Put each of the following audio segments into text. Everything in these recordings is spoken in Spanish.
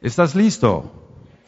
¿Estás listo?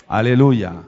Aleluya.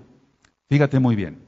Fíjate muy bien.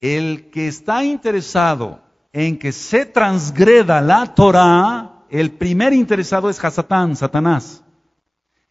El que está interesado en que se transgreda la Torah, el primer interesado es Hasatán, Satanás.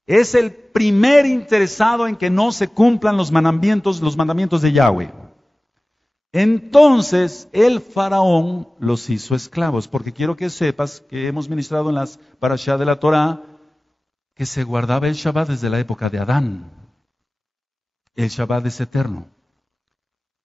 Es el primer interesado en que no se cumplan los mandamientos, los mandamientos de Yahweh. Entonces el faraón los hizo esclavos, porque quiero que sepas que hemos ministrado en las parashá de la Torah que se guardaba el Shabbat desde la época de Adán. El Shabbat es eterno.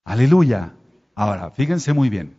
Aleluya. Ahora, fíjense muy bien.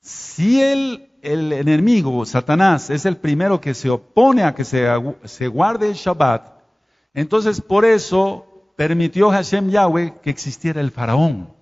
Si el, el enemigo, Satanás, es el primero que se opone a que se, se guarde el Shabbat, entonces por eso permitió Hashem Yahweh que existiera el faraón.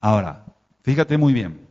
Ahora, fíjate muy bien.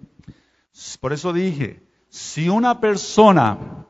Por eso dije, si una persona,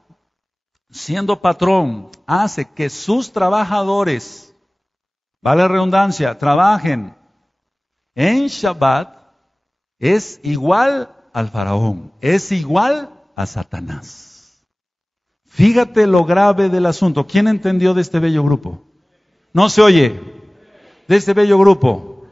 siendo patrón, hace que sus trabajadores, vale redundancia, trabajen en Shabbat, es igual al faraón, es igual a Satanás. Fíjate lo grave del asunto. ¿Quién entendió de este bello grupo? No se oye. De este bello grupo.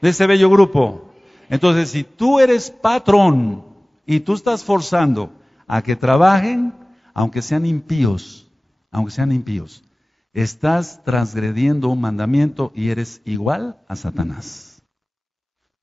De este bello grupo. Entonces, si tú eres patrón y tú estás forzando a que trabajen, aunque sean impíos, aunque sean impíos, estás transgrediendo un mandamiento y eres igual a Satanás.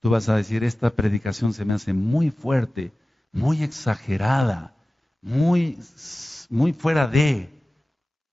Tú vas a decir, esta predicación se me hace muy fuerte, muy exagerada, muy, muy fuera de,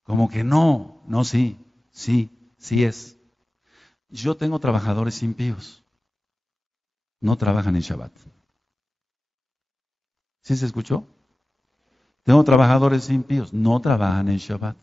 como que no, no, sí, sí, sí es. Yo tengo trabajadores impíos no trabajan en Shabbat. ¿Sí se escuchó? Tengo trabajadores impíos, no trabajan en Shabbat.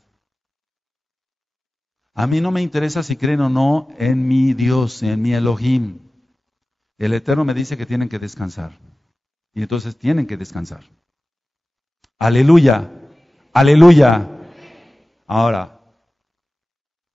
A mí no me interesa si creen o no en mi Dios, en mi Elohim. El Eterno me dice que tienen que descansar. Y entonces tienen que descansar. Aleluya, aleluya. Ahora,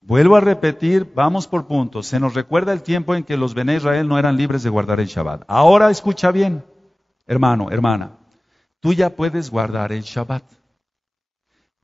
Vuelvo a repetir, vamos por puntos. Se nos recuerda el tiempo en que los Bene Israel no eran libres de guardar el Shabbat. Ahora escucha bien, hermano, hermana. Tú ya puedes guardar el Shabbat.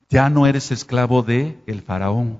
Ya no eres esclavo de el faraón.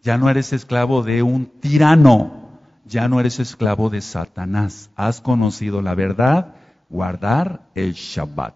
Ya no eres esclavo de un tirano. Ya no eres esclavo de Satanás. Has conocido la verdad, guardar el Shabbat.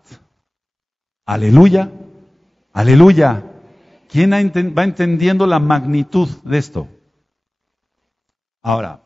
Aleluya. Aleluya. ¿Quién va entendiendo la magnitud de esto? Ahora,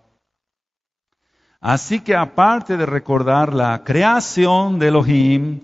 así que aparte de recordar la creación de Elohim,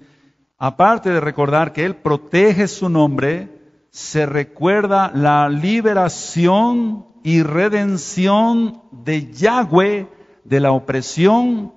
aparte de recordar que Él protege su nombre, se recuerda la liberación y redención de Yahweh de la opresión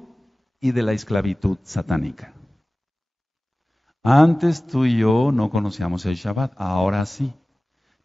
y de la esclavitud satánica. Antes tú y yo no conocíamos el Shabbat, ahora sí.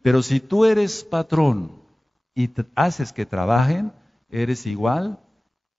Pero si tú eres patrón y haces que trabajen, eres igual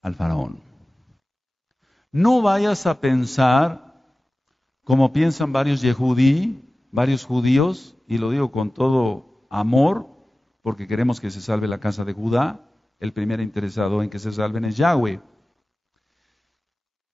al faraón. No vayas a pensar como piensan varios yehudí, varios judíos, y lo digo con todo amor, porque queremos que se salve la casa de Judá, el primer interesado en que se salven es Yahweh.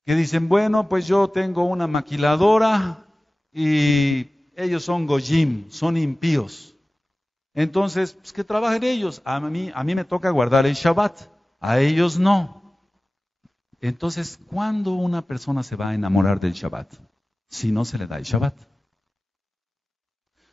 Que dicen, bueno, pues yo tengo una maquiladora y ellos son Gojim, son impíos. Entonces, pues que trabajen ellos. A mí, a mí me toca guardar el Shabbat, a ellos no. Entonces, ¿cuándo una persona se va a enamorar del Shabbat? Si no se le da el Shabbat.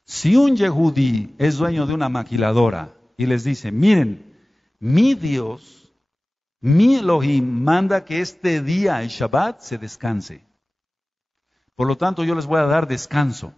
Si un Yehudí es dueño de una maquiladora y les dice, miren, mi Dios, mi Elohim manda que este día, el Shabbat, se descanse. Por lo tanto, yo les voy a dar descanso.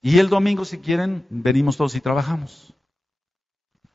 Y el domingo, si quieren, venimos todos y trabajamos.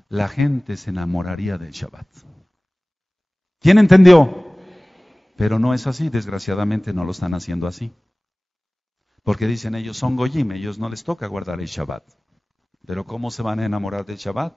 La gente se enamoraría del Shabbat. ¿Quién entendió? Pero no es así, desgraciadamente no lo están haciendo así. Porque dicen ellos son Goyim, ellos no les toca guardar el Shabbat. Pero ¿cómo se van a enamorar del Shabbat?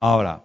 Ahora,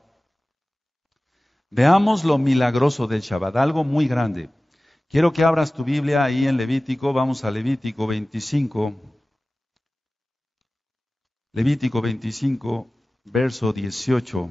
veamos lo milagroso del Shabbat, algo muy grande. Quiero que abras tu Biblia ahí en Levítico, vamos a Levítico 25. Levítico 25, verso 18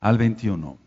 al 21.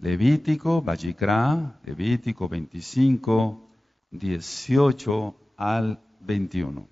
Levítico, Vallicra, Levítico 25, 18 al 21.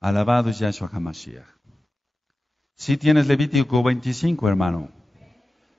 Alabado Yahshua HaMashiach. Si tienes Levítico 25, hermano.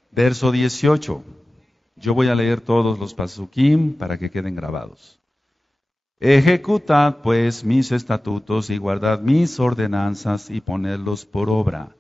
Verso 18. Yo voy a leer todos los pasukim para que queden grabados. Ejecutad pues mis estatutos y guardad mis ordenanzas y ponedlos por obra,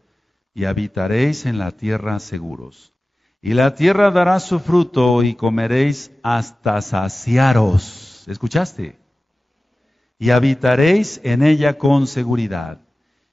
y habitaréis en la tierra seguros. Y la tierra dará su fruto y comeréis hasta saciaros. ¿Escuchaste? Y habitaréis en ella con seguridad.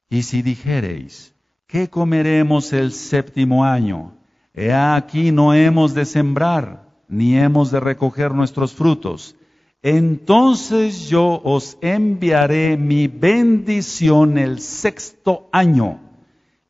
Y si dijereis, ¿qué comeremos el séptimo año? He aquí no hemos de sembrar, ni hemos de recoger nuestros frutos entonces yo os enviaré mi bendición el sexto año,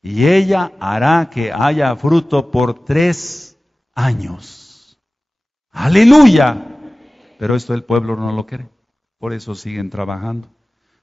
y ella hará que haya fruto por tres años. Aleluya. Pero esto el pueblo no lo quiere. Por eso siguen trabajando.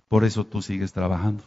Por eso tú sigues trabajando.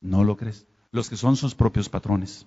No lo crees. Los que son sus propios patrones.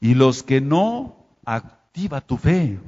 Y los que no, activa tu fe.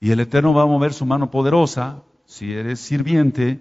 Y el Eterno va a mover su mano poderosa si eres sirviente,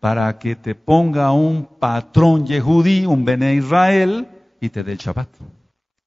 para que te ponga un patrón Yehudí, un Bene Israel, y te dé el Shabbat.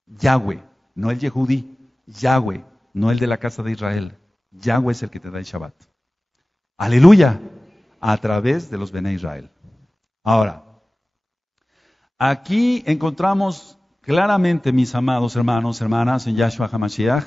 Yahweh, no el Yehudí, Yahweh, no el de la casa de Israel. Yahweh es el que te da el Shabbat. Aleluya, a través de los Bene Israel. Ahora, aquí encontramos claramente, mis amados hermanos, hermanas, en Yahshua HaMashiach,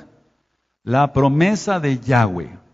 la promesa de Yahweh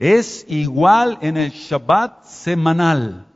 es igual en el Shabbat semanal.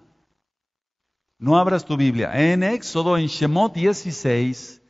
No abras tu Biblia. En Éxodo, en Shemot 16,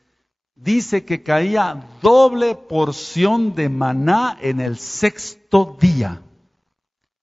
dice que caía doble porción de maná en el sexto día.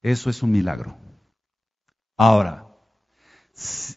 Eso es un milagro. Ahora,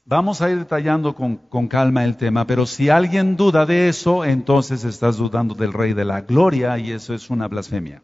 vamos a ir detallando con, calma el tema, pero si alguien duda de eso, entonces estás dudando del Rey de la Gloria y eso es una blasfemia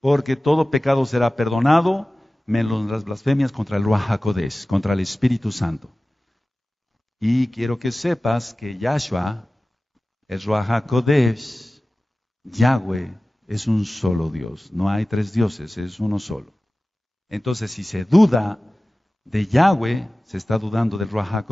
porque todo pecado será perdonado, menos las blasfemias contra el Ruach contra el Espíritu Santo. Y quiero que sepas que Yahshua, el Ruach Yahweh, es un solo Dios. No hay tres dioses, es uno solo. Entonces, si se duda de Yahweh, se está dudando del Ruach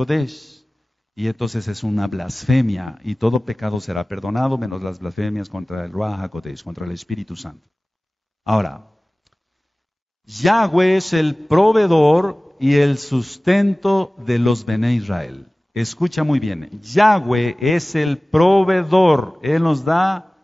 Y entonces es una blasfemia y todo pecado será perdonado menos las blasfemias contra el Ruach contra el Espíritu Santo. Ahora, Yahweh es el proveedor y el sustento de los Bene Israel. Escucha muy bien, Yahweh es el proveedor, Él nos da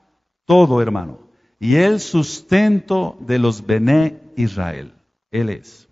todo, hermano, y el sustento de los Bene Israel. Él es.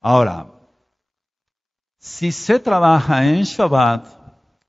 Ahora, si se trabaja en Shabbat,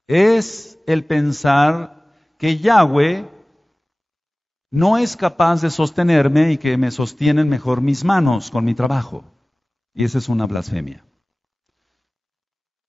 es el pensar que Yahweh no es capaz de sostenerme y que me sostienen mejor mis manos con mi trabajo. Y esa es una blasfemia.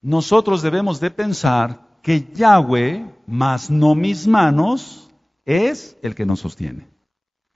Nosotros debemos de pensar que Yahweh, más no mis manos, es el que nos sostiene.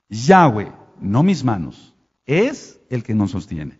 Yahweh, no mis manos, es el que nos sostiene.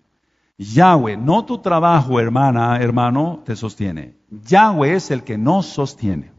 Yahweh, no tu trabajo, hermana, hermano, te sostiene. Yahweh es el que nos sostiene.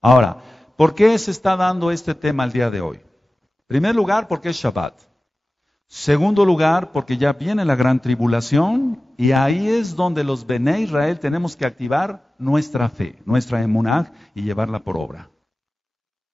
Ahora, ¿por qué se está dando este tema el día de hoy? Primer lugar, porque es Shabbat. Segundo lugar, porque ya viene la gran tribulación y ahí es donde los Bene Israel tenemos que activar nuestra fe, nuestra emunah y llevarla por obra.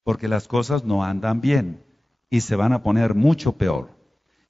Porque las cosas no andan bien y se van a poner mucho peor.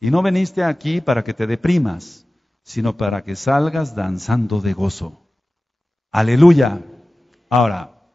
Y no veniste aquí para que te deprimas, sino para que salgas danzando de gozo. Aleluya. Ahora,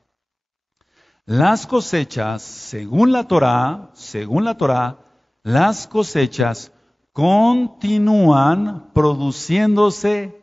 las cosechas, según la Torá, según la Torá, las cosechas continúan produciéndose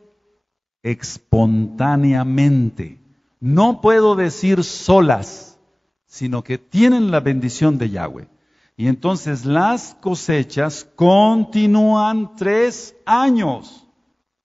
espontáneamente. No puedo decir solas, sino que tienen la bendición de Yahweh. Y entonces las cosechas continúan tres años.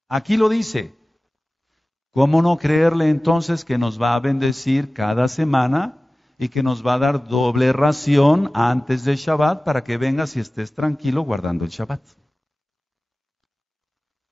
Aquí lo dice. ¿Cómo no creerle entonces que nos va a bendecir cada semana y que nos va a dar doble ración antes del Shabbat para que vengas y estés tranquilo guardando el Shabbat.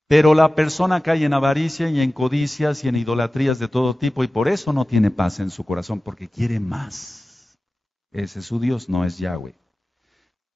Pero la persona cae en avaricia y en codicias y en idolatrías de todo tipo y por eso no tiene paz en su corazón porque quiere más. Ese es su Dios, no es Yahweh.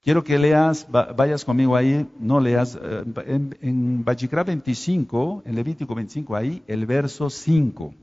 Quiero que leas, vayas conmigo ahí, no leas, eh, en, en 25, en Levítico 25, ahí el verso 5.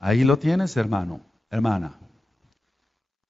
Ahí lo tienes, hermano, hermana.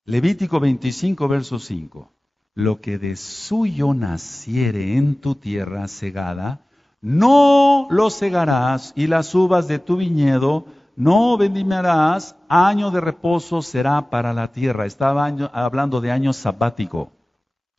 Levítico 25, verso 5. Lo que de suyo naciere en tu tierra segada, no lo cegarás, y las uvas de tu viñedo no vendimiarás, año de reposo será para la tierra. Estaba hablando de año sabático,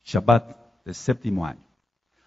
Shabbat, del séptimo año.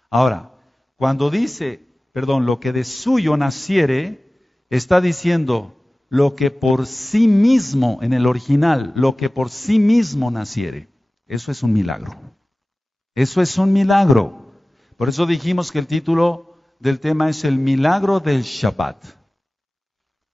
Ahora, cuando dice, perdón, lo que de suyo naciere, está diciendo lo que por sí mismo, en el original, lo que por sí mismo naciere. Eso es un milagro. Eso es un milagro. Por eso dijimos que el título del tema es el milagro del Shabbat.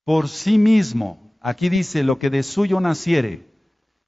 Por sí mismo, aquí dice lo que de suyo naciere.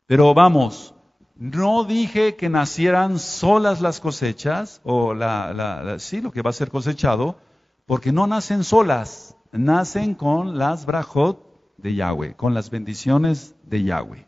Pero vamos, no dije que nacieran solas las cosechas, o la, sí, lo que va a ser cosechado, porque no nacen solas, nacen con las brajot de Yahweh, con las bendiciones de Yahweh.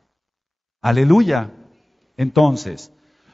Aleluya. Entonces,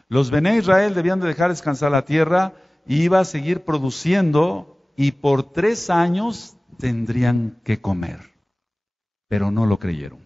los Bené Israel debían de dejar descansar la tierra y iba a seguir produciendo y por tres años tendrían que comer. Pero no lo creyeron.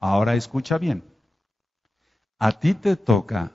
Ahora escucha bien. A ti te toca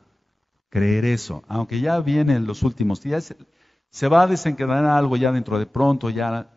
creer eso, aunque ya vienen los últimos días, se va a desencadenar algo ya dentro de pronto, ya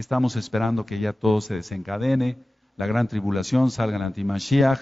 estamos esperando que ya todo se desencadene, la gran tribulación, salga el antimashiach,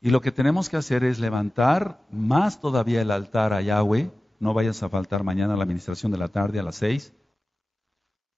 y lo que tenemos que hacer es levantar más todavía el altar a Yahweh. No vayas a faltar mañana a la administración de la tarde a las seis.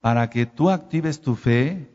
Para que tú actives tu fe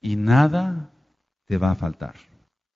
y nada te va a faltar.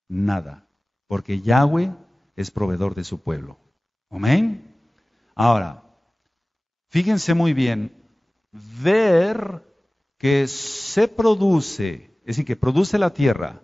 Nada. Porque Yahweh es proveedor de su pueblo. Amén. Ahora, fíjense muy bien. Ver que se produce, es decir, que produce la tierra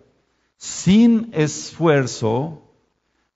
sin esfuerzo,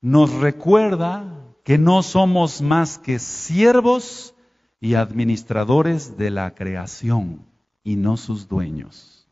nos recuerda que no somos más que siervos y administradores de la creación y no sus dueños.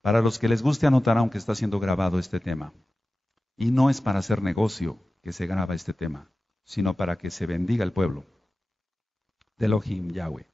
Para los que les guste anotar, aunque está siendo grabado este tema. Y no es para hacer negocio que se graba este tema, sino para que se bendiga el pueblo de Elohim Yahweh.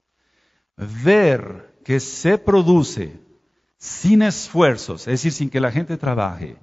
Ver que se produce sin esfuerzos, es decir, sin que la gente trabaje,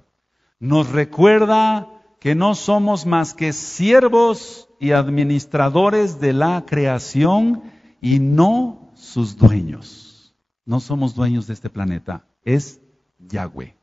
nos recuerda que no somos más que siervos y administradores de la creación y no sus dueños. No somos dueños de este planeta, es Yahweh.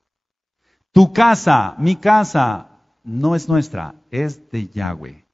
Tu casa, mi casa, no es nuestra, es de Yahweh.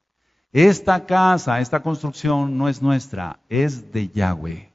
Esta casa, esta construcción no es nuestra, es de Yahweh.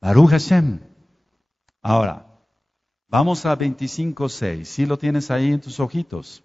Baruch Hashem. Ahora, vamos a 25.6. Si lo tienes ahí en tus ojitos.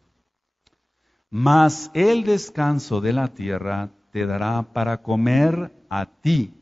Mas el descanso de la tierra te dará para comer a ti,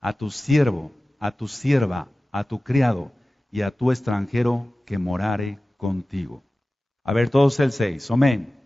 a tu siervo, a tu sierva, a tu criado y a tu extranjero que morare contigo. A ver, todos el 6. Amén.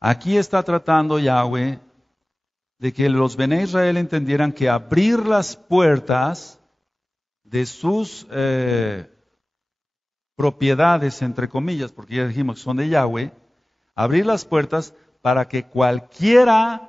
Aquí está tratando Yahweh de que los Bene Israel entendieran que abrir las puertas de sus eh, propiedades, entre comillas, porque ya dijimos que son de Yahweh, abrir las puertas para que cualquiera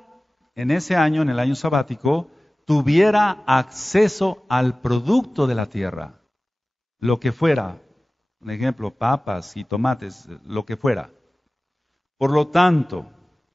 en ese año, en el año sabático, tuviera acceso al producto de la tierra, lo que fuera, un ejemplo, papas y tomates, lo que fuera. Por lo tanto,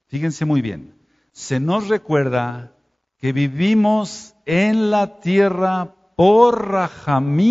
fíjense muy bien, se nos recuerda que vivimos en la tierra por Rajamín